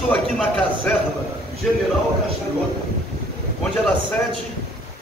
estou aqui na caserna General Castelota, onde era a sede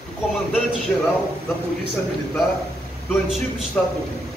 do comandante-geral da Polícia Militar do antigo Estado do Rio,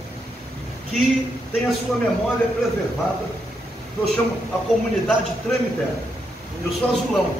que tem a sua memória preservada, que eu chamo a comunidade Treme-Terra. Eu sou azulão,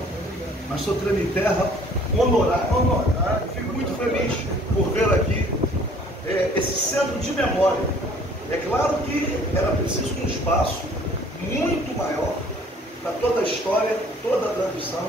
mas sou Treme-Terra honorário. honorário. Fico muito feliz por ver aqui é, esse centro de memória. É claro que era preciso um espaço muito maior para toda a história, toda a tradição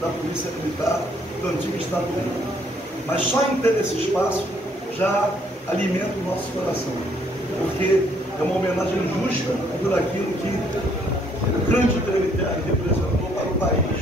da Polícia Militar do antigo Estado do. Mas só em ter esse espaço já alimenta o nosso coração, porque é uma homenagem justa por aquilo que o grande Tremiterra representou para o país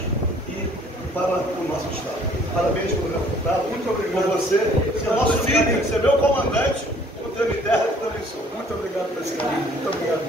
e para o nosso Estado. Parabéns pelo resultado. Muito obrigado a você. Você é nosso líder, você é meu comandante. O Tremiterra também sou. Muito obrigado por esse carinho. Muito obrigado.